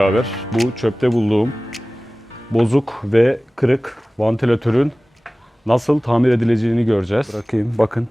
beraber bu çöpte bulduğum bozuk ve kırık vantilatörün nasıl tamir edileceğini göreceğiz. Bırakayım bakın.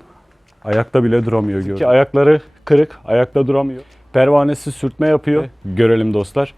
Ayakta bile duramıyor gördüm. Ki ayakları kırık, ayakta duramıyor. Pervanesi sürtme yapıyor. Görelim dostlar.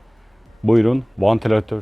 Buyurun vantilatör.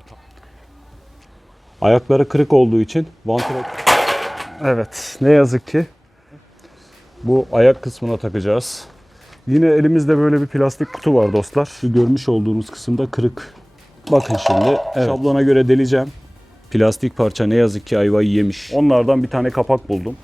Ayakları kırık olduğu için vantilatör. Evet, ne yazık ki bu ayak kısmına takacağız. Yine elimizde böyle bir plastik kutu var dostlar. Şu görmüş olduğunuz kısımda kırık. Bakın şimdi şablona göre deleceğim. Plastik parça ne yazık ki ayvayı yemiş. Onlardan bir tane kapak buldum.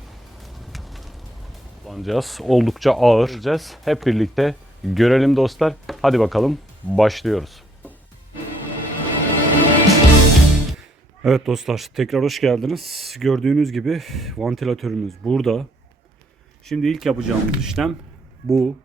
Kullanacağız. Oldukça ağır. Göreceğiz. Hep birlikte görelim dostlar. Hadi bakalım başlıyoruz. Evet dostlar tekrar hoş geldiniz. Gördüğünüz gibi vantilatörümüz burada. Şimdi ilk yapacağımız işlem bu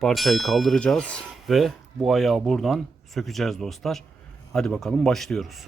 parçayı kaldıracağız ve bu ayağı buradan sökeceğiz dostlar. Hadi bakalım başlıyoruz.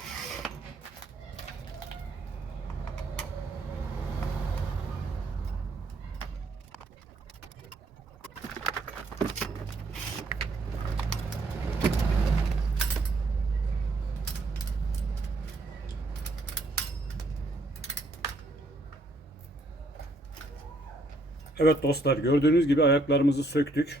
Evet dostlar gördüğünüz gibi ayaklarımızı söktük.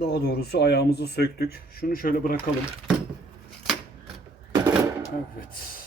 Daha doğrusu ayağımızı söktük. Şunu şöyle bırakalım. Evet.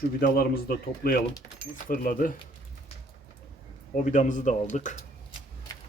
Şu vidalarımızı da toplayalım. Fırladı. O vidamızı da aldık.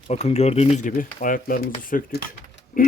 Bakın gördüğünüz gibi ayaklarımızı söktük.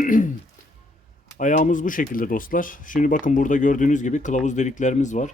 Ayağımız bu şekilde dostlar. Şimdi bakın burada gördüğünüz gibi kılavuz deliklerimiz var.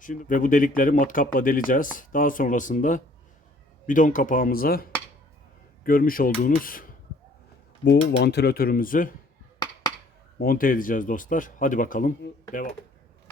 Şimdi ve bu delikleri matkapla deleceğiz. Daha sonrasında bidon kapağımıza görmüş olduğunuz bu vantilatörümüzü monte edeceğiz dostlar. Hadi bakalım. Devam.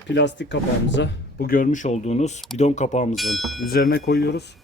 Plastik kapağımıza bu görmüş olduğunuz bidon kapağımızın üzerine koyuyoruz.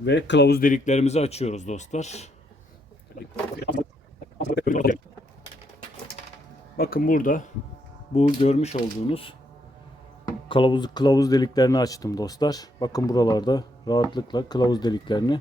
Ve kılavuz deliklerimizi açıyoruz dostlar. Bakın burada bu görmüş olduğunuz kılavuz, kılavuz deliklerini açtım dostlar. Bakın buralarda rahatlıkla kılavuz deliklerini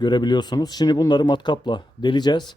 görebiliyorsunuz. Şimdi bunları matkapla deleceğiz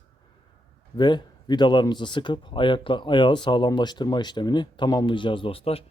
ve vidalarımızı sıkıp ayakla ayağı sağlamlaştırma işlemini tamamlayacağız dostlar.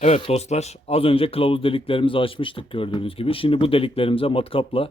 Evet dostlar az önce kılavuz deliklerimizi açmıştık gördüğünüz gibi. Şimdi bu deliklerimize matkapla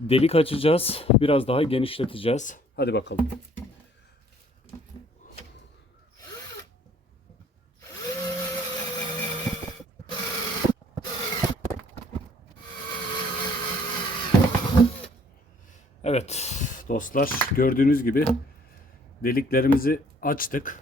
delik açacağız. Biraz daha genişleteceğiz. Hadi bakalım. Evet dostlar gördüğünüz gibi deliklerimizi açtık.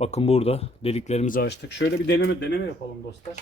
Bakın burada deliklerimizi açtık. Şöyle bir deneme deneme yapalım dostlar.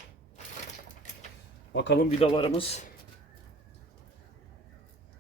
Bakalım vidalarımız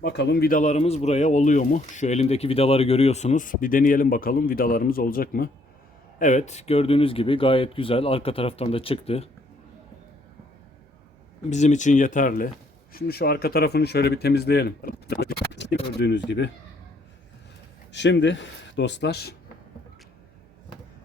Bakalım vidalarımız buraya oluyor mu? Şu elimdeki vidaları görüyorsunuz. Bir deneyelim bakalım vidalarımız olacak mı? Evet gördüğünüz gibi gayet güzel. Arka taraftan da çıktı. Bizim için yeterli. Şimdi şu arka tarafını şöyle bir temizleyelim. Gördüğünüz gibi. Şimdi dostlar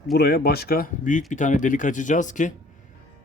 buraya başka büyük bir tane delik açacağız ki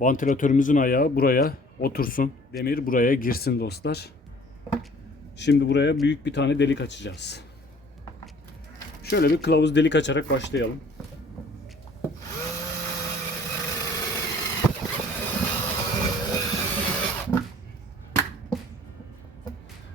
vantilatörümüzün ayağı buraya otursun. Demir buraya girsin dostlar. Şimdi buraya büyük bir tane delik açacağız. Şöyle bir kılavuz delik açarak başlayalım.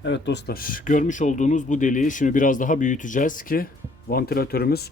Evet dostlar görmüş olduğunuz bu deliği şimdi biraz daha büyüteceğiz ki vantilatörümüz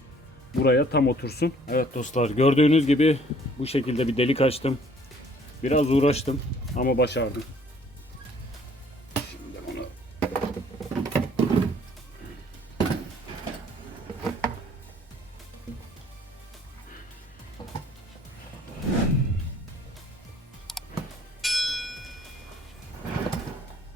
buraya tam otursun. Evet dostlar gördüğünüz gibi bu şekilde bir delik açtım. Biraz uğraştım ama başardım.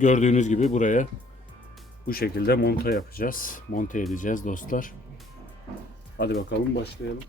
Gördüğünüz gibi buraya bu şekilde monte yapacağız. Monte edeceğiz dostlar. Hadi bakalım başlayalım.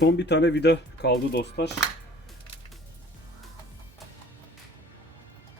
Son bir tane vida kaldı dostlar.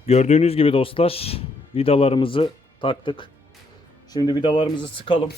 Gördüğünüz gibi dostlar vidalarımızı taktık. Şimdi vidalarımızı sıkalım.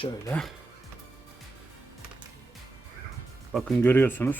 Şöyle. Bakın görüyorsunuz.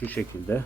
Şu şekilde.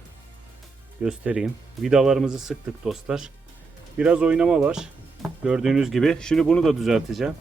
Göstereyim. Vidalarımızı sıktık dostlar. Biraz oynama var. Gördüğünüz gibi. Şimdi bunu da düzelteceğim.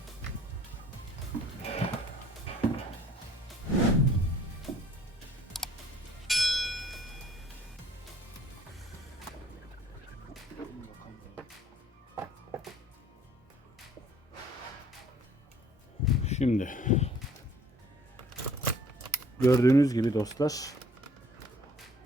Gördüğünüz gibi dostlar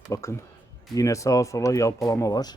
bakın yine sağa sola yalpalama var.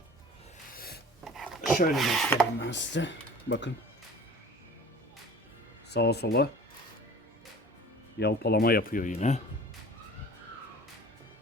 Şöyle göstereyim ben size. Bakın. Sağa sola yalpalama yapıyor yine.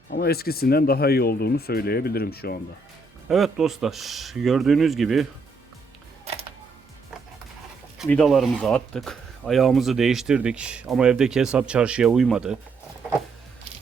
Ama eskisinden daha iyi olduğunu söyleyebilirim şu anda. Evet dostlar gördüğünüz gibi vidalarımızı attık. Ayağımızı değiştirdik ama evdeki hesap çarşıya uymadı.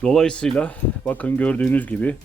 Dolayısıyla bakın gördüğünüz gibi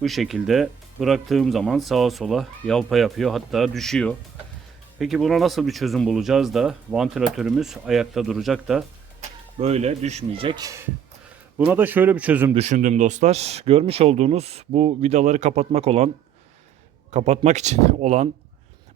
bu şekilde bıraktığım zaman sağa sola yalpa yapıyor hatta düşüyor. Peki buna nasıl bir çözüm bulacağız da vantilatörümüz ayakta duracak da böyle düşmeyecek. Buna da şöyle bir çözüm düşündüm dostlar. Görmüş olduğunuz bu vidaları kapatmak olan kapatmak için olan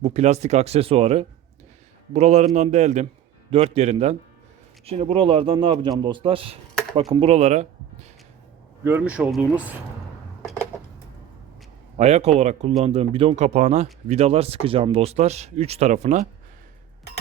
bu plastik aksesuarı buralarından deldim. Dört yerinden. Şimdi buralardan ne yapacağım dostlar? Bakın buralara görmüş olduğunuz ayak olarak kullandığım bidon kapağına vidalar sıkacağım dostlar. Üç tarafına.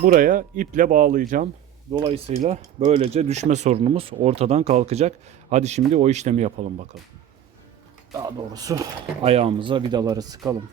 Buraya iple bağlayacağım. Dolayısıyla böylece düşme sorunumuz ortadan kalkacak. Hadi şimdi o işlemi yapalım bakalım. Daha doğrusu ayağımıza vidaları sıkalım.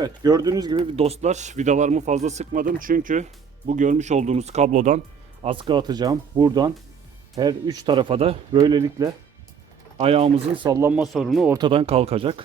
Evet gördüğünüz gibi dostlar vidalarımı fazla sıkmadım çünkü bu görmüş olduğunuz kablodan askı atacağım. Buradan her üç tarafa da böylelikle ayağımızın sallanma sorunu ortadan kalkacak.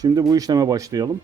Şimdi bu işleme başlayalım.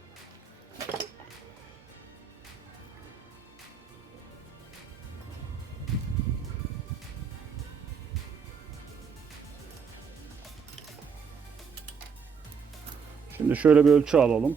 Şimdi şöyle bir ölçü alalım.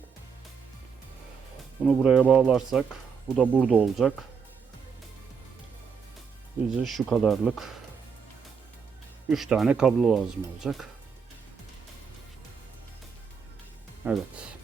Bunu buraya bağlarsak bu da burada olacak. Bize şu kadarlık 3 tane kablo lazım olacak. Evet.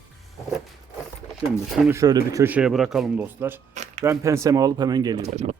Şimdi şunu şöyle bir köşeye bırakalım dostlar. Ben pensemi alıp hemen geliyorum.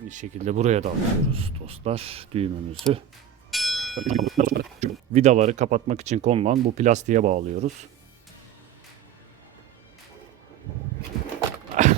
Aynı şekilde buraya da alıyoruz dostlar düğmemizi. Vidaları kapatmak için konulan bu plastiğe bağlıyoruz.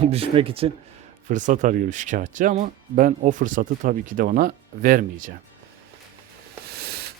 Düşmek için fırsat arıyor şikayetçi ama ben o fırsatı tabii ki de ona vermeyeceğim.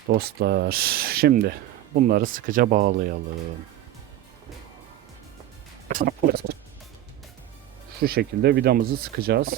Dostlar şimdi bunları sıkıca bağlayalım. Şu şekilde vidamızı sıkacağız.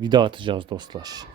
Vida atacağız dostlar.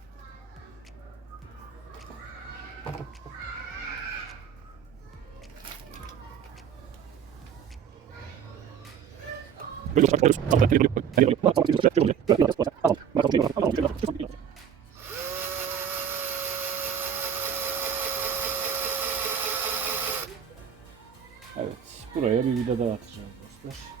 Evet. Buraya bir vida daha atacağız dostlar.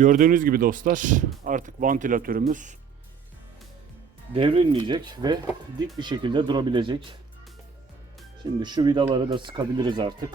Gördüğünüz gibi dostlar artık vantilatörümüz devrilmeyecek ve dik bir şekilde durabilecek. Şimdi şu vidaları da sıkabiliriz artık.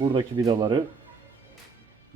Buradaki vidaları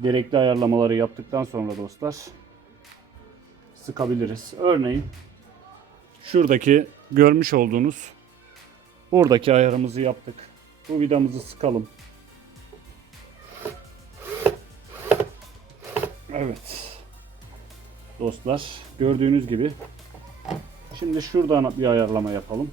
gerekli ayarlamaları yaptıktan sonra dostlar sıkabiliriz. Örneğin şuradaki görmüş olduğunuz buradaki ayarımızı yaptık. Bu vidamızı sıkalım. Evet. Dostlar gördüğünüz gibi şimdi şuradan bir ayarlama yapalım.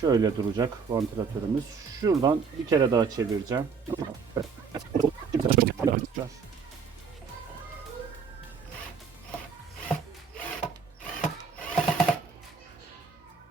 Şöyle duracak vantilatörümüz. Şuradan bir kere daha çevireceğim.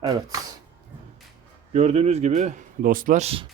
Evet. Gördüğünüz gibi dostlar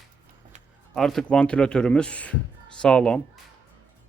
artık vantilatörümüz sağlam.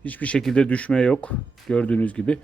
Hiçbir şekilde düşme yok. Gördüğünüz gibi.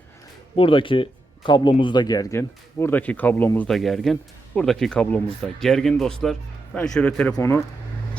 Buradaki kablomuz da gergin. Buradaki kablomuz da gergin. Buradaki kablomuz da gergin dostlar. Ben şöyle telefonu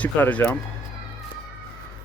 çıkaracağım.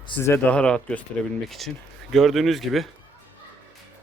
Size daha rahat gösterebilmek için. Gördüğünüz gibi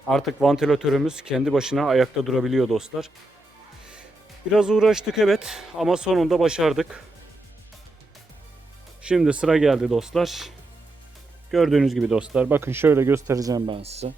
artık vantilatörümüz kendi başına ayakta durabiliyor dostlar. Biraz uğraştık evet ama sonunda başardık. Şimdi sıra geldi dostlar. Gördüğünüz gibi dostlar bakın şöyle göstereceğim ben size.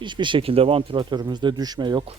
Hiçbir şekilde vantilatörümüzde düşme yok.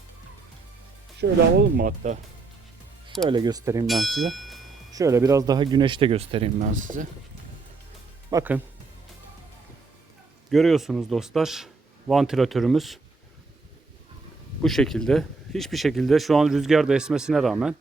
Şöyle alalım mı hatta? Şöyle göstereyim ben size. Şöyle biraz daha güneşte göstereyim ben size. Bakın. Görüyorsunuz dostlar. Vantilatörümüz bu şekilde. Hiçbir şekilde şu an rüzgar da esmesine rağmen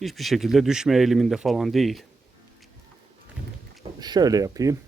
hiçbir şekilde düşme eğiliminde falan değil. Şöyle yapayım.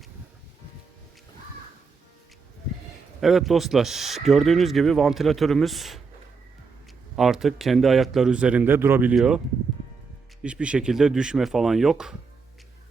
Evet dostlar, gördüğünüz gibi vantilatörümüz artık kendi ayakları üzerinde durabiliyor. Hiçbir şekilde düşme falan yok.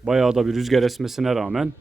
Bayağı da bir rüzgar esmesine rağmen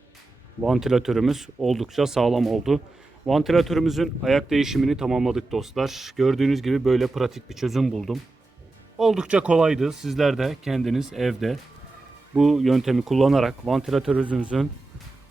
vantilatörümüz oldukça sağlam oldu. Vantilatörümüzün ayak değişimini tamamladık dostlar. Gördüğünüz gibi böyle pratik bir çözüm buldum. Oldukça kolaydı. Sizler de kendiniz evde bu yöntemi kullanarak vantilatörünüzün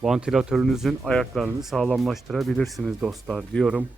vantilatörünüzün ayaklarını sağlamlaştırabilirsiniz dostlar diyorum.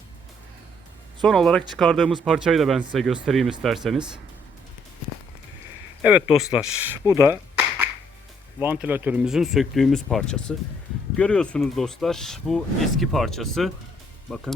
Son olarak çıkardığımız parçayı da ben size göstereyim isterseniz. Evet dostlar bu da vantilatörümüzün söktüğümüz parçası. Görüyorsunuz dostlar bu eski parçası. Bakın.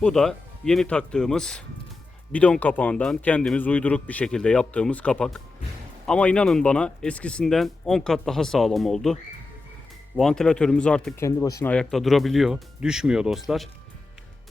Bu da yeni taktığımız bidon kapağından kendimiz uyduruk bir şekilde yaptığımız kapak. Ama inanın bana eskisinden 10 kat daha sağlam oldu. Vantilatörümüz artık kendi başına ayakta durabiliyor. Düşmüyor dostlar.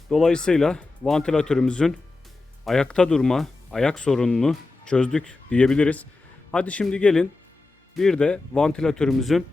Dolayısıyla vantilatörümüzün ayakta durma, ayak sorununu çözdük diyebiliriz. Hadi şimdi gelin bir de vantilatörümüzün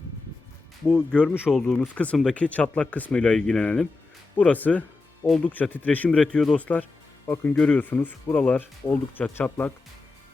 bu görmüş olduğunuz kısımdaki çatlak kısmıyla ilgilenelim. Burası oldukça titreşim üretiyor dostlar. Bakın görüyorsunuz buralar oldukça çatlak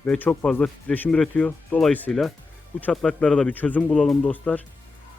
ve çok fazla titreşim üretiyor. Dolayısıyla bu çatlaklara da bir çözüm bulalım dostlar.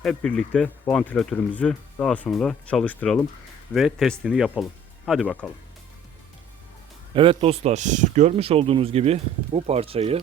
Hep birlikte vantilatörümüzü daha sonra çalıştıralım ve testini yapalım. Hadi bakalım. Evet dostlar, görmüş olduğunuz gibi bu parçayı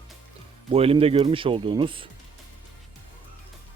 bu elimde görmüş olduğunuz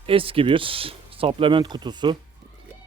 eski bir supplement kutusu.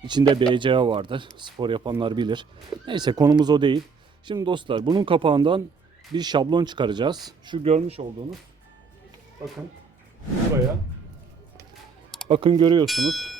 İçinde BCA vardı. Spor yapanlar bilir. Neyse konumuz o değil. Şimdi dostlar bunun kapağından bir şablon çıkaracağız. Şu görmüş olduğunuz bakın buraya bakın görüyorsunuz.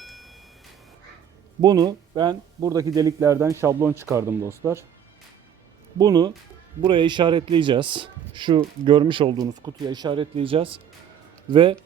Bunu ben buradaki deliklerden şablon çıkardım dostlar. Bunu buraya işaretleyeceğiz. Şu görmüş olduğunuz kutuya işaretleyeceğiz ve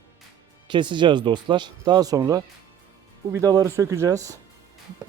keseceğiz dostlar. Daha sonra bu vidaları sökeceğiz.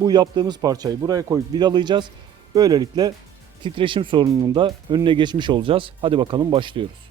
Bu yaptığımız parçayı buraya koyup vidalayacağız. Böylelikle titreşim sorununun da önüne geçmiş olacağız. Hadi bakalım başlıyoruz.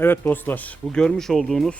Evet dostlar, bu görmüş olduğunuz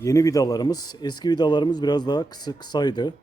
yeni vidalarımız. Eski vidalarımız biraz daha kısa kısaydı.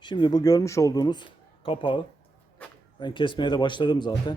Şimdi bu görmüş olduğunuz kapağı ben kesmeye de başladım zaten.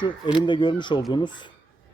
Şu elimde görmüş olduğunuz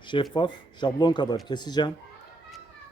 şeffaf şablon kadar keseceğim.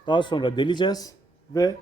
Daha sonra deleceğiz ve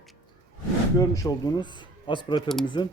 görmüş olduğunuz aspiratörümüzün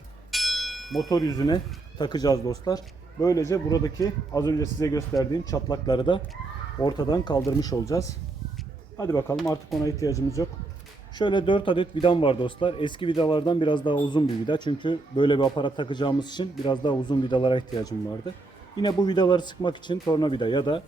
motor yüzüne takacağız dostlar. Böylece buradaki az önce size gösterdiğim çatlakları da ortadan kaldırmış olacağız. Hadi bakalım artık ona ihtiyacımız yok. Şöyle 4 adet vidam var dostlar. Eski vidalardan biraz daha uzun bir vida. Çünkü böyle bir aparat takacağımız için biraz daha uzun vidalara ihtiyacım vardı. Yine bu vidaları sıkmak için tornavida ya da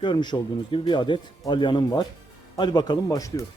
görmüş olduğunuz gibi bir adet alyanım var. Hadi bakalım başlıyoruz.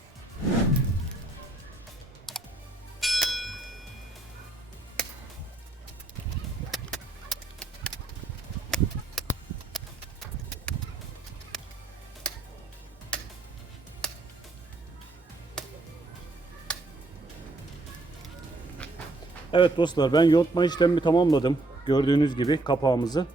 Evet dostlar ben yontma işlemimi tamamladım. Gördüğünüz gibi kapağımızı.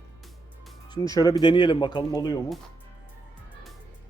Şimdi şöyle bir deneyelim bakalım oluyor mu?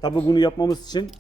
Tabi bunu yapmamız için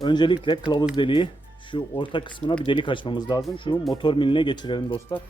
öncelikle kılavuz deliği şu orta kısmına bir delik açmamız lazım. Şu motor miline geçirelim dostlar.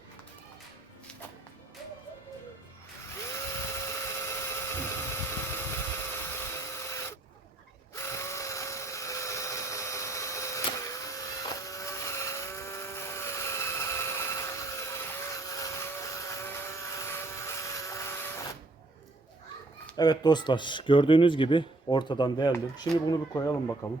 Dostlar gördüğünüz gibi ortadan deldim. Şimdi bunu bir koyalım bakalım.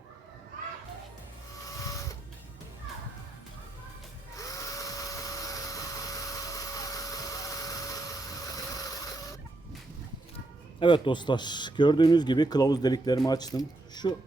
Evet dostlar gördüğünüz gibi kılavuz deliklerimi açtım. Şu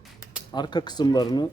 arka kısımlarını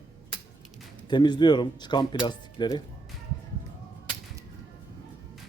temizliyorum çıkan plastikleri.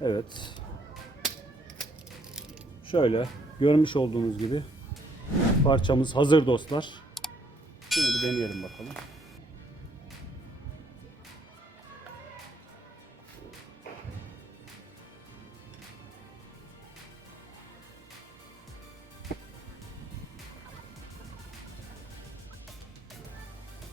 Evet. Şöyle görmüş olduğunuz gibi parçamız hazır dostlar. Şimdi bir deneyelim bakalım.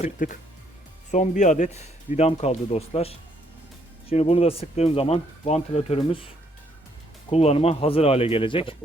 Sıktık. Son bir adet vidam kaldı dostlar. Şimdi bunu da sıktığım zaman vantilatörümüz kullanıma hazır hale gelecek.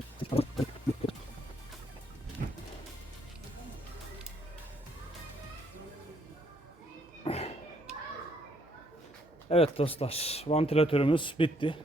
Evet dostlar, vantilatörümüz bitti.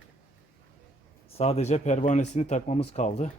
Sadece pervanesini takmamız kaldı.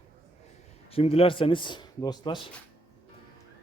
Şimdi dilerseniz dostlar,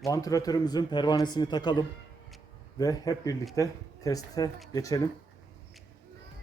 vantilatörümüzün pervanesini takalım ve hep birlikte teste geçelim.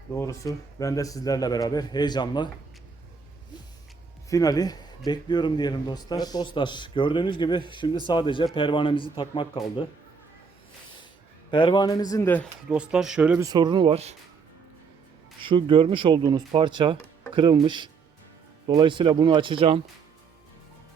Doğrusu ben de sizlerle beraber heyecanla finali bekliyorum diyelim dostlar. Evet dostlar gördüğünüz gibi şimdi sadece pervanemizi takmak kaldı. Pervanemizin de dostlar şöyle bir sorunu var. Şu görmüş olduğunuz parça kırılmış. Dolayısıyla bunu açacağım.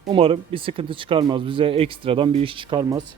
Umarım bir sıkıntı çıkarmaz. Bize ekstradan bir iş çıkarmaz.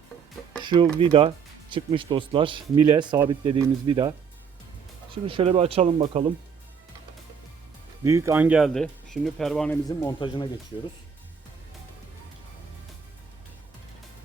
Şu vida çıkmış dostlar. Mile sabitlediğimiz vida. Şimdi şöyle bir açalım bakalım. Büyük an geldi. Şimdi pervanemizin montajına geçiyoruz.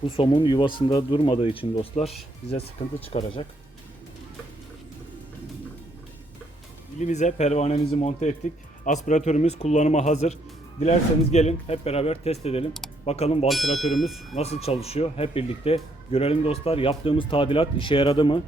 Bu somun yuvasında durmadığı için dostlar bize sıkıntı çıkaracak. Dilimize pervanemizi monte ettik. Aspiratörümüz kullanıma hazır. Dilerseniz gelin hep beraber test edelim. Bakalım vantilatörümüz nasıl çalışıyor. Hep birlikte görelim dostlar. Yaptığımız tadilat işe yaradı mı?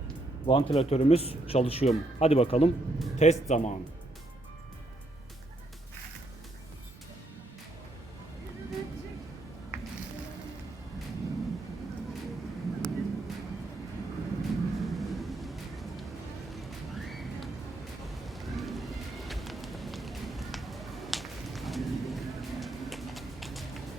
Vantilatörümüz çalışıyor mu? Hadi bakalım test zamanı.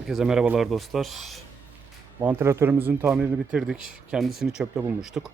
Herkese merhabalar dostlar. Vantilatörümüzün tamirini bitirdik. Kendisini çöpte bulmuştuk.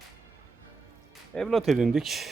Evlat edindik.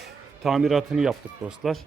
Tamiratını yaptık dostlar.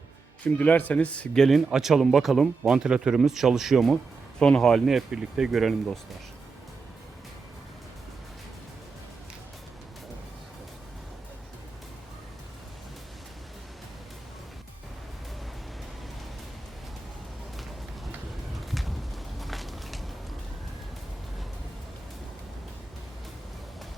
Şimdi dilerseniz gelin açalım bakalım vantilatörümüz çalışıyor mu? Son halini hep birlikte görelim dostlar.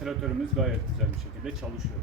Vantilatörümüz gayet güzel bir şekilde çalışıyor.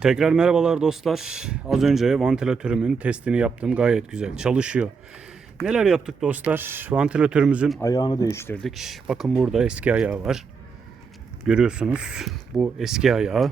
Tekrar merhabalar dostlar. Az önce vantilatörümün testini yaptım. Gayet güzel çalışıyor. Neler yaptık dostlar? Vantilatörümüzün ayağını değiştirdik. Bakın burada eski ayağı var. Görüyorsunuz. Bu eski ayağı.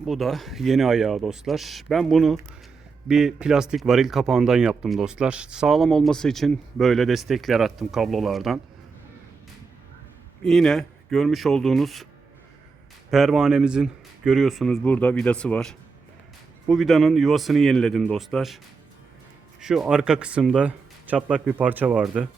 Bu da yeni ayağı dostlar. Ben bunu bir plastik varil kapağından yaptım dostlar. Sağlam olması için böyle destekler attım kablolardan. Yine görmüş olduğunuz pervanemizin görüyorsunuz burada vidası var. Bu vidanın yuvasını yeniledim dostlar. Şu arka kısımda çatlak bir parça vardı.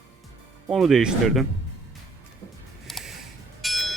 Onu değiştirdim.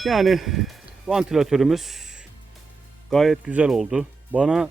Yani vantilatörümüz gayet güzel oldu. Bana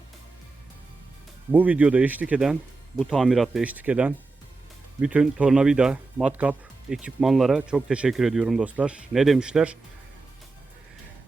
bu videoda eşlik eden, bu tamiratta eşlik eden bütün tornavida, matkap, ekipmanlara çok teşekkür ediyorum dostlar. Ne demişler?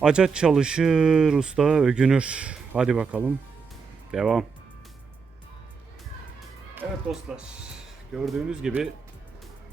Acat çalışır, usta övgünür. Hadi bakalım. Devam. Evet dostlar. Gördüğünüz gibi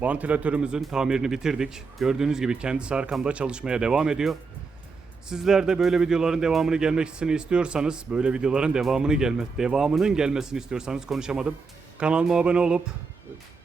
vantilatörümüzün tamirini bitirdik. Gördüğünüz gibi kendisi arkamda çalışmaya devam ediyor. Sizler de böyle videoların devamını gelmesini istiyorsanız, böyle videoların devamını gelme, devamının gelmesini istiyorsanız konuşamadım. Kanalıma abone olup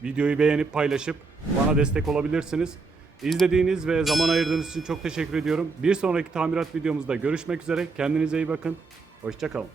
videoyu beğenip paylaşıp bana destek olabilirsiniz. İzlediğiniz ve zaman ayırdığınız için çok teşekkür ediyorum. Bir sonraki tamirat videomuzda görüşmek üzere. Kendinize iyi bakın. Hoşçakalın.